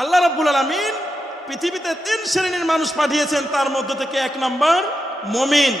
আল্লাহ রাব্বুল আলামিন পৃথিবীতে তিন শ্রেণির মানুষ পাঠিয়েছেন তার মধ্য থেকে এক নাম্বার মমিন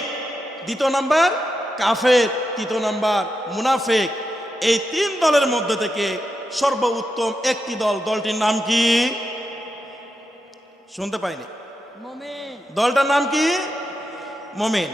দ্বিতীয় নাম্বার কাফের তৃতীয় নাম্বার মুনাফেক। এই তিন দলের মধ্য থেকে সর্বোত্তম একটি দল দলটির নাম কি? শুনতে পাইনি। মুমিন। দলটার নাম কি? মমিন।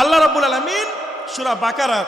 আল্লাহ রাব্বুল আলামিন সূরা বাকারার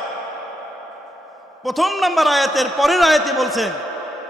প্রথম নাম্বার আয়াতের পরের আয়াতে বলছেন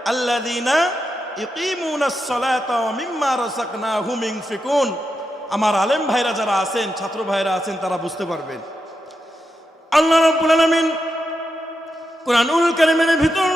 আল্লাযীনা আমার আলেম ভাইরা যারা আছেন, ছাত্র ভাইরা আছেন, তারা বুঝতে পারবেন। আল্লাহ কোরআনুল কারীমের ভিতর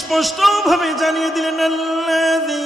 স্পষ্টভাবে জানিয়ে দিলেন, আল্লাযীনা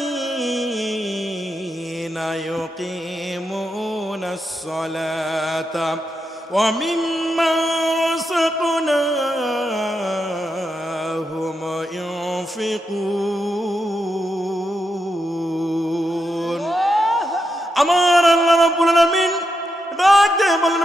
ইউকিমুনাস সালাতা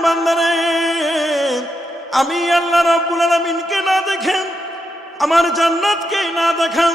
বান্দারে আমি আল্লাহ রাব্বুল আলামিনকে না দেখেন, আমার জান্নাতকে না দেখাম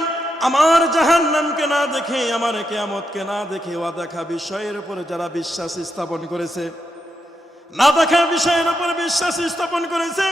আমার জাহান্নামকে না দেখে, আমার কেয়ামতকে না দেখে ওয়া দেখা বিষয়ের উপরে যারা বিশ্বাস স্থাপন করেছে, না দেখা বিষয়ের উপরে বিশ্বাস স্থাপন করেছে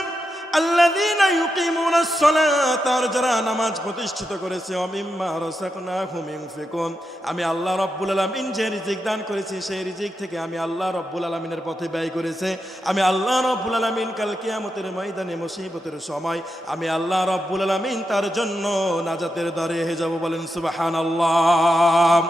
আল্লাযীনা ইউকিমুনাস সালাত, আর যারা নামাজ প্রতিষ্ঠিত করেছে অমিম্মা রাযাকনাহুম ইউনফিকুন আমি আল্লাহ রাব্বুল আলামিন যে রিজিক দান করেছি, সেই রিজিক থেকে আমি আল্লাহ রাব্বুল আলামিনের পথে ব্যয় করেছে। আমি আল্লাহ রাব্বুল আলামিন কাল কিয়ামতের ময়দানে মুসিবতের সময় আমি আল্লাহ রাব্বুল আলামিন তার জন্য নাজাতের দ্বারে হয়ে যাব বলেন, সুবহানাল্লাহ।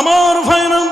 আমার ভাইরা,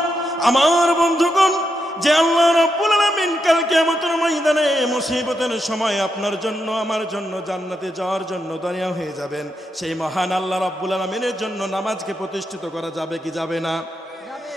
আমার বন্ধুগণ যে আল্লাহ রাব্বুল আলামিন কাল কিয়ামতের ময়দানে মুসিবতের সময় আপনার জন্য, আমার জন্য, জান্নাতে যাওয়ার জন্য দরিয়া হয়ে যাবেন। সেই মহান আল্লাহ রাব্বুল আলামিনের জন্য নামাজকে প্রতিষ্ঠিত করা যাবে কি যাবে না?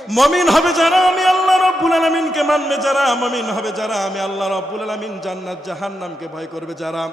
মমিন হবে যারা, আমি আল্লাহ রাব্বুল আলামিনকে মানবে যারা। মমিন হবে যারা, আমি আল্লাহ রাব্বুল আলামিন জান্নাত জাহান্নামকে ভয় করবে যারা।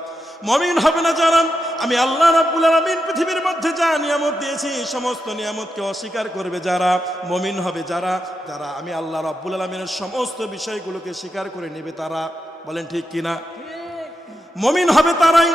মমিন হবে না যারা আমি আল্লাহ রাব্বুল আলামিন পৃথিবীর মধ্যে যা নিয়ামত দিয়েছি, সমস্ত নিয়ামতকে অস্বীকার করবে যারা। মমিন হবে যারা যারা আমি আল্লাহ রাব্বুল আলামিনের সমস্ত বিষয়গুলোকে স্বীকার করে নেবে তারা। বলেন ঠিক কিনা? মমিন হবে তারাই।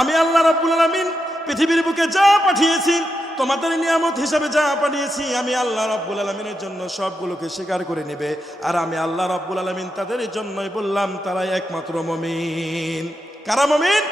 আমি আল্লাহ রাব্বুল আলামিন পৃথিবীর বুকে যা পাঠিয়েছি, তোমাদের নিয়ামত হিসাবে যা পাঠিয়েছি, আমি আল্লাহ রাব্বুল আলামিনের জন্য সবগুলোকে স্বীকার করে নেবে। আর আমি আল্লাহ রাব্বুল আলামিন তাদের জন্যই বললাম, তারাই একমাত্র মমিন। কারা মমিন?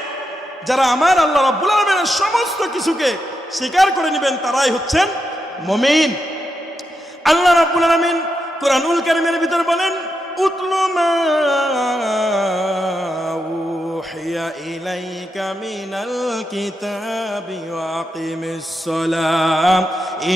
যারা আমার আল্লাহ রাব্বুল আলামিনের সমস্ত কিছুকে স্বীকার করে নেবেন, তারাই হচ্ছেন মমিন। আল্লাহ রাব্বুল আলামিন কোরআনুল কারিমের ভিতর বলেন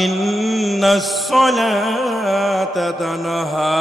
ইন্নাস সালাতা তানহা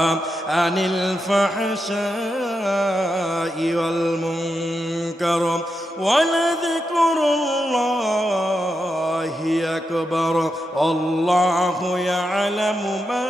আনিল ফাহশাই ওয়াল মুনকার ولذكر الله أكبر والله يعلم ما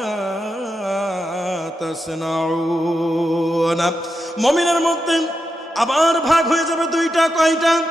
تصنعون মমিনের মধ্যে আবার ভাগ হয়ে যাবে দুইটা কয়টা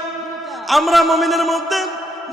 আমরা মমিনের মধ্যে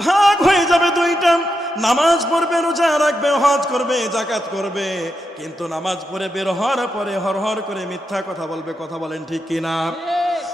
ভাগ হয়ে যাবে দুইটা নামাজ পড়বে রোজা রাখবে হজ করবে জাকাত করবে কিন্তু নামাজ পড়ে বের হওয়ার পরে হর হর করে মিথ্যা কথা বলবে কথা বলেন ঠিক কিনা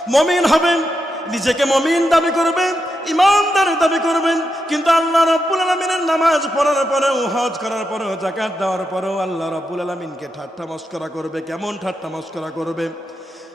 মমিন হবেন নিজেকে মমিন দাবি করবেন ইমানদার দাবি করবেন কিন্তু আল্লাহ রাব্বুল আলামিনের নামাজ পড়ার পরেও হজ করার পরেও জাকাত দেওয়ার পরেও আল্লাহ রাব্বুল আলামিনকে ঠাট্টা মস্করা করবে কেমন ঠাট্টা মস্করা করবে?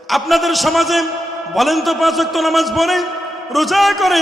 আপনাদের সমাজে বলেন তো পাঁচ ওয়াক্ত নামাজ পড়ে রোজা করে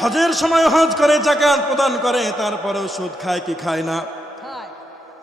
হজের সময় হজ করে জাকাত প্রদান করে তারপরেও সুদ খায় কি খায় না?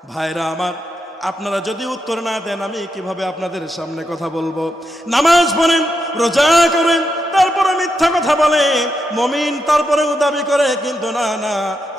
ভাইরা আমার আপনারা যদি উত্তর না দেন আমি কীভাবে আপনাদের সামনে কথা বলব? নামাজ পড়েন রোজা করেন মিথ্যা কথা বলে, মমিন তারপরেও দাবি করে, কিন্তু না না,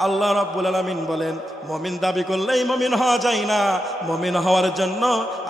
আল্লাহ রাব্বুল আলামিন বলেন, মমিন দাবি করলেই মমিন হওয়া যায় না। মমিন হওয়ার জন্য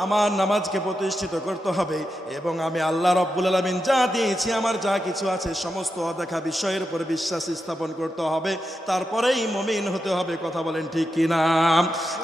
আমার নামাজকে প্রতিষ্ঠিত করতে হবে এবং আমি আল্লাহ রাব্বুল আলামিন যা দিয়েছি, আমার যা কিছু আছে, সমস্ত অদেখা বিষয়ের উপর বিশ্বাস স্থাপন করতে হবে। তারপরেই মমিন হতে হবে, কথা বলেন ঠিক কিনা?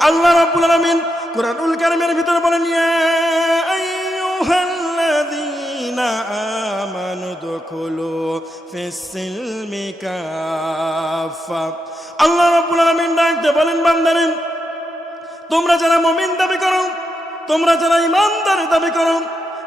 আল্লাহ রাব্বুল আলামিন কোরআনুল কারীমের ভিতরে বলেন আমানু দুখুলু ফিস-সিলমি কাফা আল্লাহ রাব্বুল ডাকতে বলেন, বান্দারে, তোমরা যারা মুমিন দাবি করো, তোমরা যারা ইমানদার দাবি করো,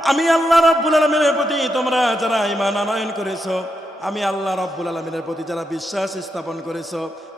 আমি আল্লাহ রাব্বুল আলামিনের প্রতি তোমরা যারা ইমান আনয়ন করেছ আমি আল্লাহ রব্বুল আলমিনের প্রতি যারা বিশ্বাস স্থাপন করেছ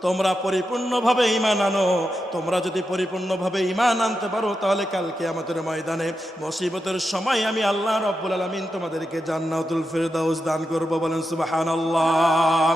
তোমরা পরিপূর্ণভাবে ইমান আনো। তোমরা যদি পরিপূর্ণভাবে ইমান আনতে পারো তাহলে কালকে আমাদের ময়দানে মুসিবতের সময় আমি আল্লাহ রব্বুল আলমিন তোমাদেরকে জান্নাতুল ফেরদাউস দান করব বলেন সুবাহান আল্লাহ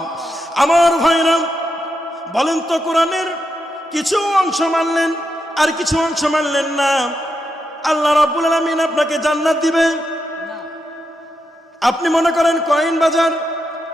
আমার ভাইরা বলেন তো কোরআনের কিছু অংশ মানলেন আর কিছু অংশ মানলেন না। আল্লাহ রাব্বুল আলামিন আপনাকে জান্নাত দিবে। আপনি মনে করেন কয়েন বাজার?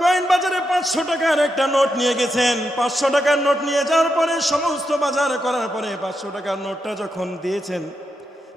কয়েন বাজারে পাঁচশো টাকার একটা নোট নিয়ে গেছেন। পাঁচশো টাকার নোট নিয়ে যাওয়ার পরে সমস্ত বাজার করার পরে পাঁচশো টাকার নোটটা যখন দিয়েছেন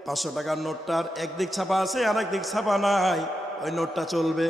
পাঁচশো টাকার নোটটার একদিক ছাপা আছে আর একদিক ছাপা নাই। ওই নোটটা চলবে।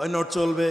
ওই নোট চলবে।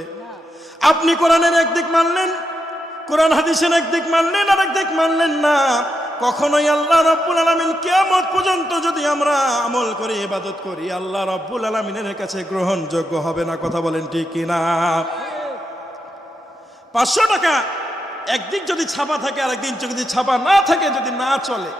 আপনি কোরআনের একদিক মানলেন কোরআন হাদিসের একদিক মানলেন আর একদিক মানলেন না। কখনোই আল্লাহ রব্বুল আলমিন কেয়ামত পর্যন্ত যদি আমরা আমল করি ইবাদত করি, আল্লাহ রব্বুল আলমিনের কাছে গ্রহণযোগ্য হবে না, কথা বলেন ঠিক কিনা? পাঁচশো টাকা একদিক যদি ছাপা থাকে আর একদিন যদি ছাপা না থাকে, যদি না চলে,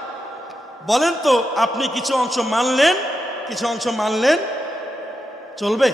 বলেন তো আপনি কিছু অংশ মানলেন, কিছু অংশ মানলেন, চলবে?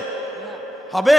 হবে?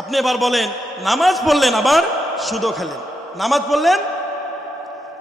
আপনি এবার বলেন, নামাজ পড়লেন, আবার সুদও খেলেন, নামাজ পড়লেন,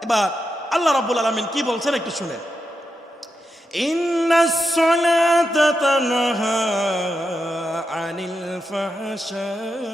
এবার আল্লাহ রাব্বুল আলামিন কি বলছেন একটু শুনেন। ইন্নাস সালাতা তানহা আনিল ফাহশাই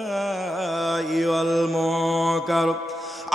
ওয়াল মুনকার।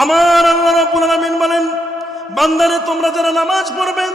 আমার আল্লাহ রাব্বুল আলামিন বলেন বান্দারে তোমরা যারা নামাজ পড়বেন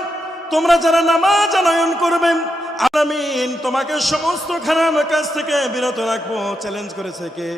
তোমরা যারা নামাজ আনয়ন করবেন আলামিন তোমাকে সমস্ত খারাপ কাজ থেকে বিরত রাখব। চ্যালেঞ্জ করেছে কে?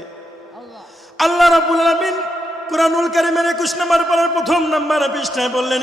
আল্লাহ রাব্বুল আলামিন কুরআনুল কারীমের 21 নম্বর পারার প্রথম নাম্বার পৃষ্ঠায় বললেন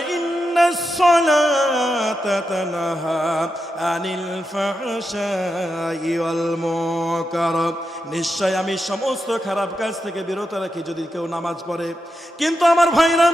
নিশ্চয় আমি সমস্ত খারাপ কাজ থেকে বিরত রাখি যদি কেউ নামাজ পড়ে। কিন্তু আমার ভাইরা,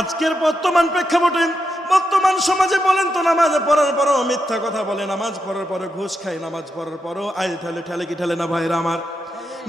আজকের বর্তমান প্রেক্ষাপটে বর্তমান সমাজে বলেন তো, নামাজ পড়ার পরও মিথ্যা কথা বলে, নামাজ পড়ার পরে ঘুষ খাই নামাজ পড়ার পরও আইল ঠেলে ঠেলে কি ঠেলে না ভাইরা আমার?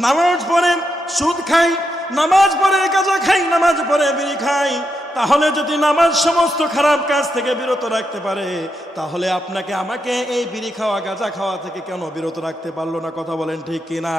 নামাজ পড়ে, সুদ খাই নামাজ পড়ে কাজা খাই, নামাজ পড়ে বিড়ি খাই, তাহলে যদি নামাজ সমস্ত খারাপ কাজ থেকে বিরত রাখতে পারে, তাহলে আপনাকে আমাকে এই বিড়ি খাওয়া, গাঁজা খাওয়া থেকে কেন বিরত রাখতে পারল না কথা বলেন ঠিক কিনা?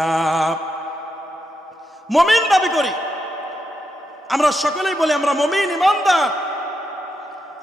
মমিন দাবি করি। আমরা সকলেই বলি আমরা মমিন, ইমানদার।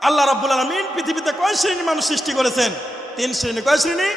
আল্লাহ রাব্বুল আলামিন পৃথিবীতে কয় শ্রেণি মানুষ সৃষ্টি করেছেন? তিন শ্রেণি। কয় শ্রেণি?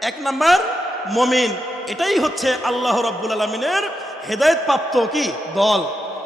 এক নাম্বার মমিন। এটাই হচ্ছে আল্লাহ রাব্বুল আলমিনের হেদায়ত প্রাপ্ত কি? দল।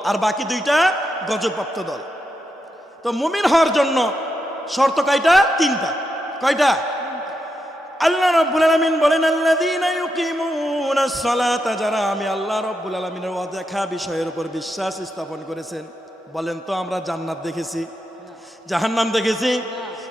আর বাকি দুইটা গজপ্রাপ্ত দল। তো মুমিন হওয়ার জন্য শর্ত কয়টা? তিনটা। কয়টা? আল্লাহ রাব্বুল আলামিন বলেন সালাতা যারা আমি আল্লাহ রাব্বুল আলামিনের অদেখা বিষয়ের উপর বিশ্বাস স্থাপন করেছেন। বলেন তো আমরা জান্নাত দেখেছি? জাহান্নাম দেখেছি?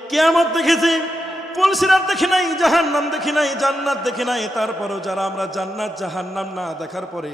কিয়ামত দেখেছি? পুলসিরাত দেখি নাই জাহান্নাম দেখি নাই জান্নাত দেখি নাই। তারপরেও যারা আমরা জান্নাত জাহান্নাম না দেখার পরে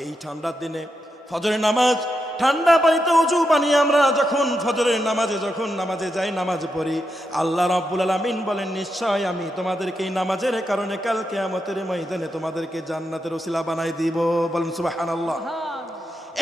এই ঠান্ডার দিনে ফজরের নামাজ ঠান্ডা পানিতে উঁচু বানিয়ে আমরা যখন ফজরের নামাজে যখন নামাজে যাই নামাজ পড়ি আল্লাহ রাব্বুল আলামিন বলেন নিশ্চয় আমি তোমাদেরকে এই নামাজের কারণে কাল কিয়ামতের ময়দানে তোমাদেরকে জান্নাতের ওসিলা বানাই দিব। বলেন সুবহানাল্লাহ।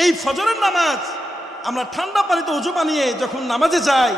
এই ফজরের নামাজ আমরা ঠান্ডা পানিতে উঁচু বানিয়ে যখন নামাজে যাই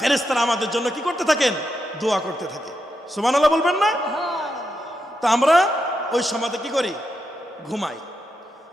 ফেরেস্তারা আমাদের জন্য কি করতে থাকেন? দোয়া করতে থাকে। সুবহানাল্লাহ বলবেন না? তা আমরা ওই সময়তে কি করি? ঘুমাই।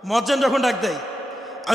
মজ্জেন যখন ডাক দেয়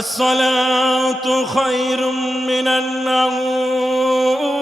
আসসালাতু খায়রুম মিনান নাওম।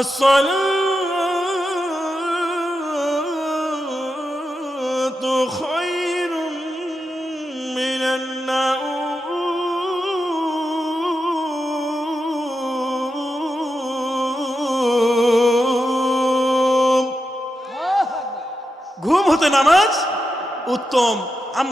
আল্লাহু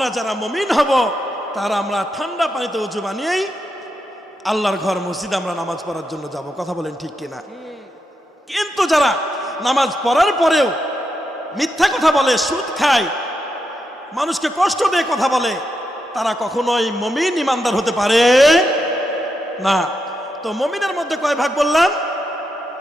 আমরা যারা মমিন হব, তারা আমরা ঠান্ডা পানিতে উঁচু বানিয়েই আল্লাহর ঘর মসজিদে আমরা নামাজ পড়ার জন্য যাব। কথা বলেন ঠিক কিনা? কিন্তু যারা নামাজ পড়ার পরেও মিথ্যা কথা বলে, সুদ খায়, মানুষকে কষ্ট দিয়ে কথা বলে, তারা কখনোই মমিন ইমানদার হতে পারে না। তো মমিনের মধ্যে কয় ভাগ বললাম?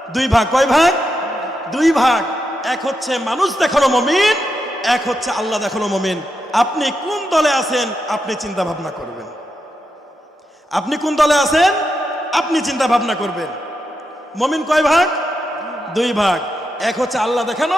দুই ভাগ। কয় ভাগ? দুই ভাগ। এক হচ্ছে মানুষ দেখানো মমিন, এক হচ্ছে আল্লাহ দেখানো মমিন। আপনি কোন দলে আছেন, আপনি চিন্তা ভাবনা করবেন। আপনি কোন দলে আছেন, আপনি চিন্তা ভাবনা করবেন। মমিন কয় ভাগ? দুই ভাগ। এক হচ্ছে আল্লাহ দেখানো,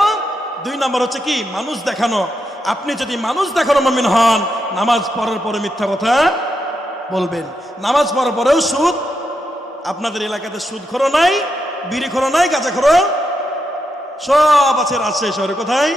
দুই নম্বর হচ্ছে কি? মানুষ দেখানো। আপনি যদি মানুষ দেখানো মমিন হন, নামাজ পড়ার পরে মিথ্যা কথা বলবেন। নামাজ পড়ার পরেও সুদ, আপনাদের এলাকাতে সুদ খরো নাই, বিড়ি খরো নাই, গাঁজা খরো। সব আছে রাজশাহী শহরে। কোথায়?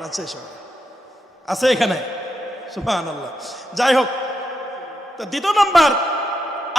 রাজশাহী শহরে। আছে এখানে? সুহান আল্লাহ যাই হোক, তো দ্বিতীয় নাম্বার,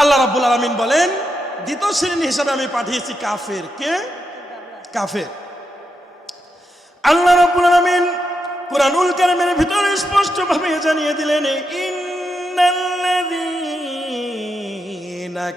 আল্লাহ রাব্বুল আলমিন বলেন, দ্বিতীয় শ্রেণি হিসাবে আমি পাঠিয়েছি কাফের। কে? কাফের। আল্লাহ রাব্বুল আলামিন কুরআনুল কারীমের ভিতরে স্পষ্ট ভাবে জানিয়ে দিলেন, ইন্নাল্লাযীনা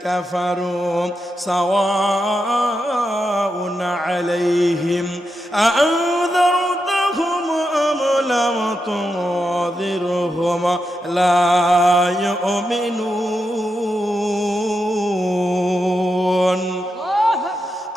কাফারু সাওয়াউন আলাইহিম তুনযিরহুম লা ইউমিনুন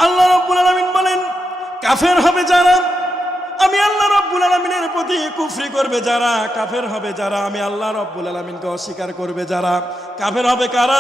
আল্লাহ রাব্বুল আলামিন বলেন, কাফের হবে যারা, আমি আল্লাহ রাব্বুল আলামিনের প্রতি কুফরি করবে যারা, কাফের হবে যারা, আমি আল্লাহ রাব্বুল আলামিনকে অস্বীকার করবে যারা। কাফের হবে কারা?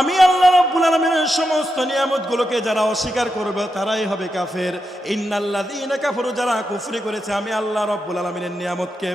আমি আল্লাহ রাব্বুল আলামিনের সমস্ত নিয়ামতগুলোকে যারা অস্বীকার করবে তারাই হবে কাফের। ইন্নাল্লাযীনা কাফারু, যারা কুফরি করেছে, আমি আল্লাহ রাব্বুল আলামিনের নিয়ামতকে।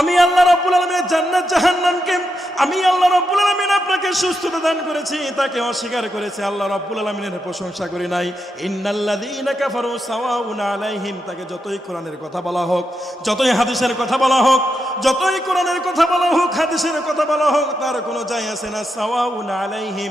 আমি আল্লাহ রাব্বুল আলামিনের জান্নাত, জাহান্নামকে। আমি আল্লাহ রাব্বুল আলামিন আপনাকে সুস্থতা দান করেছি, তাকে অস্বীকার করেছে, আল্লাহ রাব্বুল আলামিনের প্রশংসা করি নাই। ইন্নাল্লাযীনা কাফারু, সাওয়াউন আলাইহিম, তাকে যতই কোরআনের কথা বলা হোক, যতই হাদিসের কথা বলা হোক, যতই কোরআনের কথা বলা হোক, হাদিসের কথা বলা হোক, তার কোনো যায় আসে না। সাওয়াউন আলাইহিম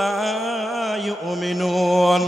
লা ইউমিনুন।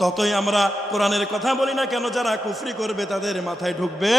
ততই আমরা কোরআনের কথা বলি না কেন, যারা কুফরি করবে তাদের মাথায় ঢুকবে।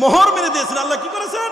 মোহর মেরে দিয়েছেন, আল্লাহ কি করেছেন?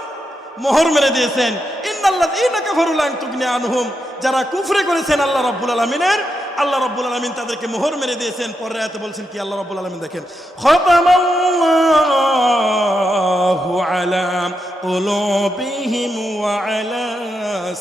মোহর মেরে দিয়েছেন। ইন্নাল্লাযীনা কাফারু লান তুগনি আনহুম, যারা কুফরি করেছেন আল্লাহ রাব্বুল আলামিনের আল্লাহ রাব্বুল আলামিন তাদেরকে মোহর মেরে দিয়েছেন পরের আয়াতে বলছেন কি আল্লাহ রাব্বুল আলামিন দেখেন খতামাল্লাহু আলা قلوبهم وعلى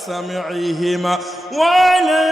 سمعهم وعلى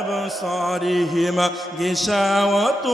أبصارهم غشاوة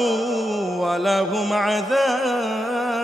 ولهم عذاب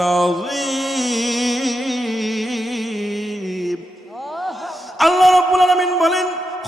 عظيم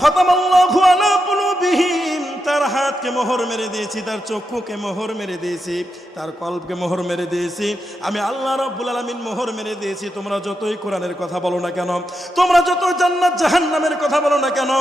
খতামাল্লাহু আলা কুলুবিহিম, তার হাতকে মোহর মেরে দিয়েছি, তার চক্ষুকে মোহর মেরে দিয়েছি, তার কল্পকে মোহর মেরে দিয়েছি, আমি আল্লাহ রাব্বুল আলামিন মোহর মেরে দিয়েছি, তোমরা যতই কোরআনের কথা বলো না কেন, তোমরা যত জান্নাত জাহান্নামের কথা বলো না কেন,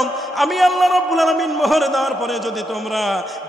আমি আল্লাহ রাব্বুল আলামিন মোহর দেওয়ার পরে যদি তোমরা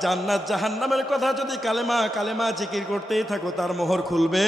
জান্নাত জাহান্নামের কথা যদি কালেমা কালেমা জিকির করতেই থাকো, তার মোহর খুলবে।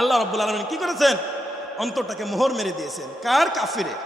আল্লাহ রাব্বুল আলামিন কি করেছেন? অন্তরটাকে মোহর মেরে দিয়েছেন। কার? কাফিরে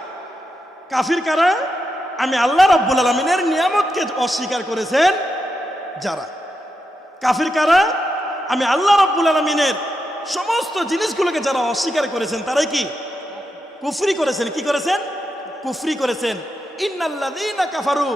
কাফির কারা? আমি আল্লাহ রাব্বুল আলমিনের নিয়ামতকে অস্বীকার করেছেন যারা। কাফির কারা? আমি আল্লাহ রাব্বুল আলমিনের সমস্ত জিনিসগুলোকে যারা অস্বীকার করেছেন, তারাই কি? কুফরি করেছেন। কি করেছেন? কুফরি করেছেন। কাফারু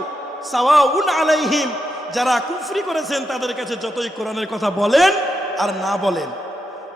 আলাইহিম, যারা কুফরি করেছেন, তাদের কাছে যতই কোরআনের কথা বলেন আর না বলেন,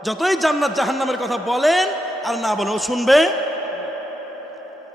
যতই জান্নাত জাহান্নামের কথা বলেন আর না বলেন। ও শুনবে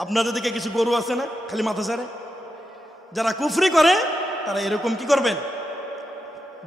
আপনাদের দিকে কিছু গরু আছে না? খালি মাথা ছাড়ে যারা কুফরি করে, তারা এরকম কি করবেন?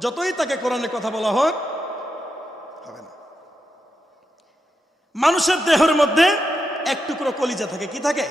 যতই তাকে কোরআনে কথা বলা হোক, হবে না। মানুষের দেহের মধ্যে এক টুকরো কলিজা থাকে। কি থাকে?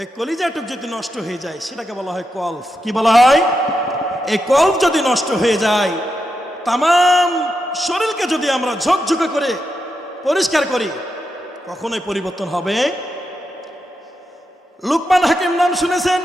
এই কলিজাটুক যদি নষ্ট হয়ে যায়, সেটাকে বলা হয় কলফ। কি বলা হয়? এই কলফ যদি নষ্ট হয়ে যায় তাম শরীরকে যদি আমরা ঝকঝকে করে পরিষ্কার করি, কখনোই পরিবর্তন হবে লুকমান হাকিম নাম শুনেছেন?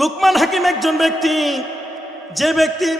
লুকমান হাকিম একজন ব্যক্তি, যে ব্যক্তি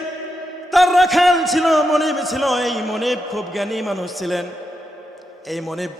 তার রাখাল ছিল, মনিব ছিল, এই মনিব খুব জ্ঞানী মানুষ ছিলেন। এই মনিব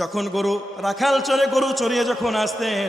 যখন গরু, রাখাল চড়ে গরু চড়িয়ে যখন আসতেন,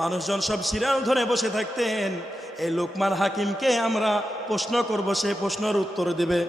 মানুষজন সব শিরাল ধরে বসে থাকতেন, এই লুকমান হাকিমকে আমরা প্রশ্ন করব, সে প্রশ্নের উত্তর দেবে।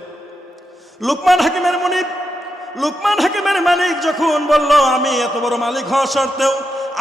লুকমান হাকিমের মনিব, লুকমান হাকিমের মালিক যখন বলল, আমি এত বড় মালিক হওয়া সত্ত্বেও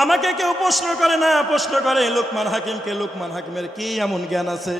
আমাকে কেউ প্রশ্ন করে না, প্রশ্ন করে, লোকমান হাকিমকে, লোকমান হাকিমের কি এমন জ্ঞান আছে?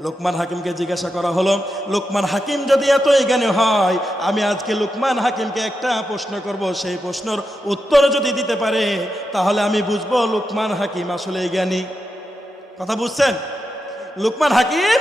লোকমান হাকিমকে জিজ্ঞাসা করা হলো, লোকমান হাকিম যদি এতই জ্ঞানী হয়, আমি আজকে লোকমান হাকিমকে একটা প্রশ্ন করব, সেই প্রশ্নের উত্তর যদি দিতে পারে, তাহলে আমি বুঝব লোকমান হাকিম আসলে জ্ঞানী। কথা বুঝছেন? লোকমান হাকিম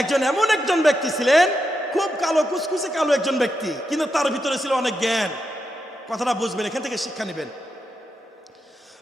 একজন এমন একজন ব্যক্তি ছিলেন, খুব কালো, কুচকুচে কালো একজন ব্যক্তি, কিন্তু তার ভিতরে ছিল অনেক জ্ঞান। কথাটা বুঝবেন, এখান থেকে শিক্ষা নেবেন।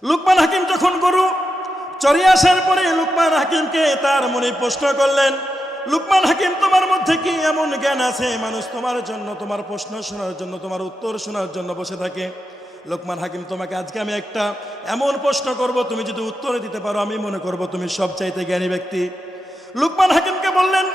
লুকমান হাকিম যখন গরু চড়িয়ে আসার পরে লুকমান হাকিমকে তার মনে প্রশ্ন করলেন, লুকমান হাকিম, তোমার মধ্যে কি এমন জ্ঞান আছে? মানুষ তোমার জন্য, তোমার প্রশ্ন শোনার জন্য, তোমার উত্তর শোনার জন্য বসে থাকে। লোকমান হাকিম, তোমাকে আজকে আমি একটা এমন প্রশ্ন করব, তুমি যদি উত্তর দিতে পারো, আমি মনে করব তুমি সব চাইতে জ্ঞানী ব্যক্তি। লুকমান হাকিমকে বললেন,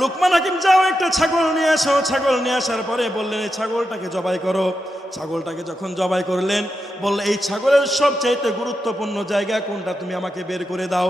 লুকমান হাকিম, যাও একটা ছাগল নিয়ে আসো। ছাগল নিয়ে আসার পরে বললেন, এই ছাগলটাকে জবাই করো। ছাগলটাকে যখন জবাই করলেন বললে এই ছাগলের সব চাইতে গুরুত্বপূর্ণ জায়গা কোনটা? তুমি আমাকে বের করে দাও।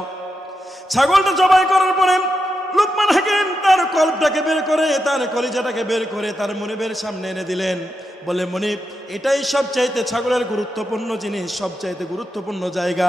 ছাগলটা জবাই করার পরে লুকমান হাকিম তার কল্পটাকে বের করে, তার কলিজাটাকে বের করে তার মনিবের সামনে এনে দিলেন। বলে মনিব, এটাই সব চাইতে ছাগলের গুরুত্বপূর্ণ জিনিস সব চাইতে গুরুত্বপূর্ণ জায়গা।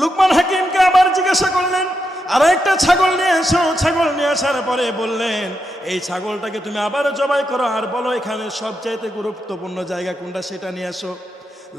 লুকমান হাকিমকে আবার জিজ্ঞাসা করলেন আর একটা ছাগল নিয়ে এসো। ছাগল নিয়ে আসার পরে বললেন, এই ছাগলটাকে তুমি আবার জবাই করো আর বলো এখানে সব চাইতে গুরুত্বপূর্ণ জায়গা কোনটা সেটা নিয়ে আসো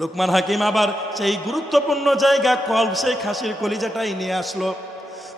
লোকমান হাকিম আবার সেই গুরুত্বপূর্ণ জায়গা কল্প, সেই খাসির কলিজাটাই নিয়ে আসলো।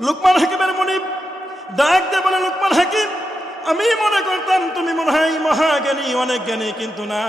লোকমান হাকিমের মনিব ডাক দে বলে, লুকমান হাকিম, আমি মনে করতাম তুমি মনে হয় মহাজ্ঞানী, অনেক জ্ঞানী, কিন্তু না।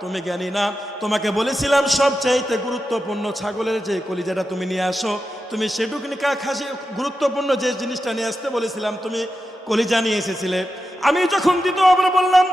তুমি জ্ঞানী না। তোমাকে বলেছিলাম সব চাইতে গুরুত্বপূর্ণ ছাগলের যে কলিজাটা তুমি নিয়ে আসো, তুমি সেটুকু খাসি, গুরুত্বপূর্ণ যে জিনিসটা নিয়ে আসতে বলেছিলাম, তুমি কলিজা নিয়ে এসেছিলে। আমি যখন দ্বিতীয়বার বললাম,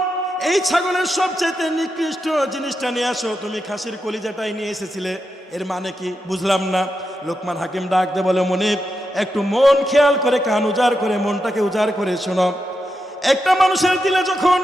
এই ছাগলের সবচাইতে নিকৃষ্ট জিনিসটা নিয়ে আসো, তুমি খাসির কলিজাটাই নিয়ে এসেছিলে। এর মানে কি? বুঝলাম না। লোকমান হাকিম ডাক দে বলে, মনিব, একটু মন খেয়াল করে, কান উজাড় করে, মনটাকে উজাড় করে শোনো। একটা মানুষের দিলে যখন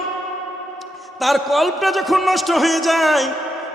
তার কল্পটা যখন নষ্ট হয়ে যায়,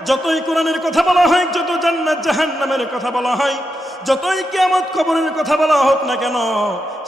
যতই কোরআনের কথা বলা হয়, যত জান্নাত জাহান নামের কথা বলা হয়, যতই কিয়ামত কবরের কথা বলা হোক না কেন,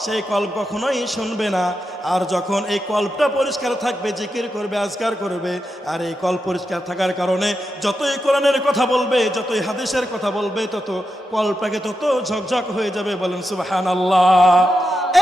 সেই কল্প কখনোই শুনবে না। আর যখন এই কল্পটা পরিষ্কার থাকবে, জিকির করবে, আজকার করবে, আর এই কল্প পরিষ্কার থাকার কারণে যতই কোরআনের কথা বলবে, যতই হাদিসের কথা বলবে, তত কল্পটাকে তত ঝকঝক হয়ে যাবে। বলেন সুবাহান আল্লাহ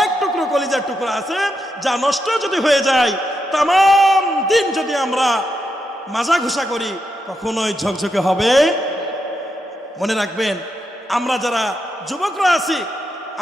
এক টুকরো কলিজার টুকরো আছে, যা নষ্ট যদি হয়ে যায় তাম দিন যদি আমরা মাজা ঘুষা করি, কখনোই ঝকঝকে হবে। মনে রাখবেন, আমরা যারা যুবকরা আছি,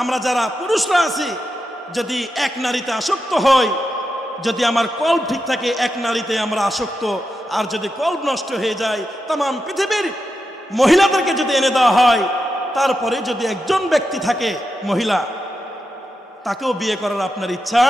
আমরা যারা পুরুষরা আছি, যদি এক নারীতে আসক্ত হই, যদি আমার কল্প ঠিক থাকে এক নারীতে আমরা আসক্ত, আর যদি কল্প নষ্ট হয়ে যায় তাম পৃথিবীর মহিলাদেরকে যদি এনে দেওয়া হয়, তারপরে যদি একজন ব্যক্তি থাকে মহিলা, তাকেও বিয়ে করার আপনার ইচ্ছা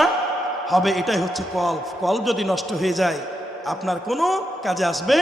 হবে, এটাই হচ্ছে কল কল যদি নষ্ট হয়ে যায়, আপনার কোনো কাজে আসবে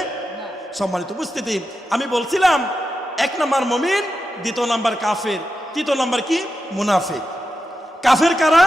সম্মানিত উপস্থিতি, আমি বলছিলাম, এক নম্বর মমিন, দ্বিতীয় নাম্বার কাফের। তৃতীয় নাম্বার কি? মুনাফিক। কাফের কারা?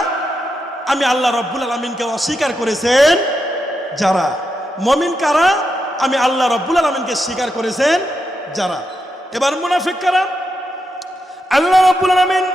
আমি আল্লাহ রব্বুল আলমিনকে অস্বীকার করেছেন। যারা? মমিন কারা? আমি আল্লাহ রব্বুল আলমিনকে স্বীকার করেছেন। যারা? এবার মুনাফিক কারা? আল্লাহ রব্বুল আলামিন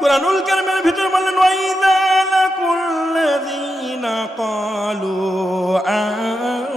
কুরআনুল কারীমের ভিতরে বললেন ওয়াইদা লাকুল্লাযীনা ক্বালু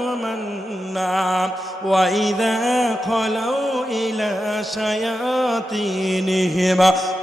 আমান্না ওয়াইদা খালাউ ইলা শায়াতিনহিম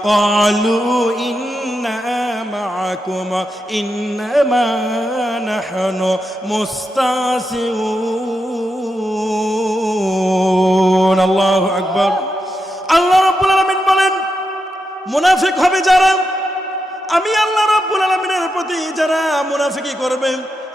ক্বালু ইন্না মা'াকুম ইন্নামা নাহনু মুস্তাসিউন আল্লাহু আকবার আল্লাহ রাব্বুল আলামিন বলেন মুনাফিক হবে যারা, আমি আল্লাহ রাব্বুল আলামিনের প্রতি যারা মুনাফিকি করবে,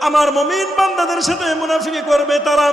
আমার মুমিন বান্দাদের সাথে মুনাফিকি করবে তারা।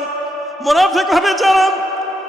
মুনাফিক হবে যারা,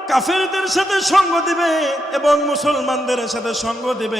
কাফেরদের সাথে সঙ্গ দিবে এবং মুসলমানদের সাথে সঙ্গ দিবে।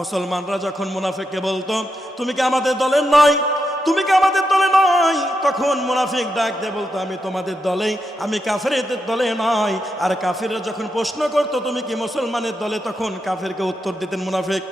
মুসলমানরা যখন মুনাফিককে বলতো, তুমি কি আমাদের দলের নয়? তুমি কি আমাদের দলে নয়? তখন মুনাফিক ডাক দিয়ে বলতো, আমি তোমাদের দলেই, আমি কাফেরদের দলে নয়। আর কাফেররা যখন প্রশ্ন করতো, তুমি কি মুসলমানের দলে? তখন কাফেরকে উত্তর দিতেন মুনাফিক,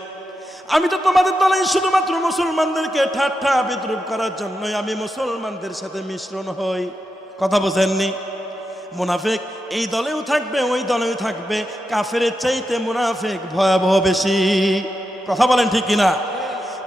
আমি তো তোমাদের দলেই শুধুমাত্র মুসলমানদেরকে ঠাট্টা বিদ্রুপ করার জন্যই আমি মুসলমানদের সাথে মিশ্রণ হই। কথা বোঝেননি? মুনাফিক, এই দলেও থাকবে, ওই দলেও থাকবে কাফের চাইতে মুনাফিক ভয়াবহ বেশি। কথা বলেন ঠিক কিনা?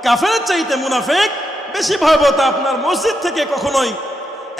কাফের চাইতে মুনাফিক বেশি ভয়াবহতা আপনার মসজিদ থেকে কখনোই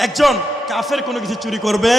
একজন কাফের কোনো কিছু চুরি করবে,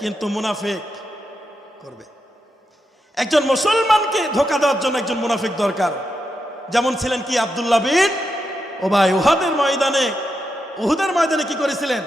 কিন্তু মুনাফেক করবে। একজন মুসলমানকে ধোকা দেওয়ার জন্য একজন মুনাফিক দরকার। যেমন ছিলেন কি আব্দুল্লাহ বিন ও ভাই উহাদের ময়দানে, উহুদের ময়দানে কি করেছিলেন?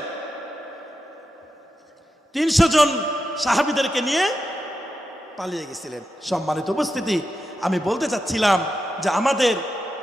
তিনশো জন সাহাবিদেরকে নিয়ে পালিয়ে গেছিলেন। সম্মানিত উপস্থিতি, আমি বলতে চাচ্ছিলাম যে আমাদের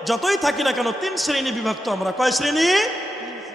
যতই থাকি না কেন, তিন শ্রেণি বিভক্ত আমরা। কয় শ্রেণি?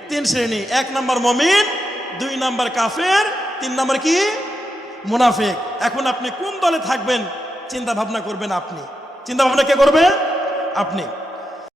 তিন শ্রেণি। এক নাম্বার মমিন, দুই নাম্বার কাফের, তিন নাম্বার কি? মুনাফেক। এখন আপনি কোন দলে থাকবেন চিন্তা ভাবনা করবেন আপনি। চিন্তা ভাবনা কে করবে? আপনি।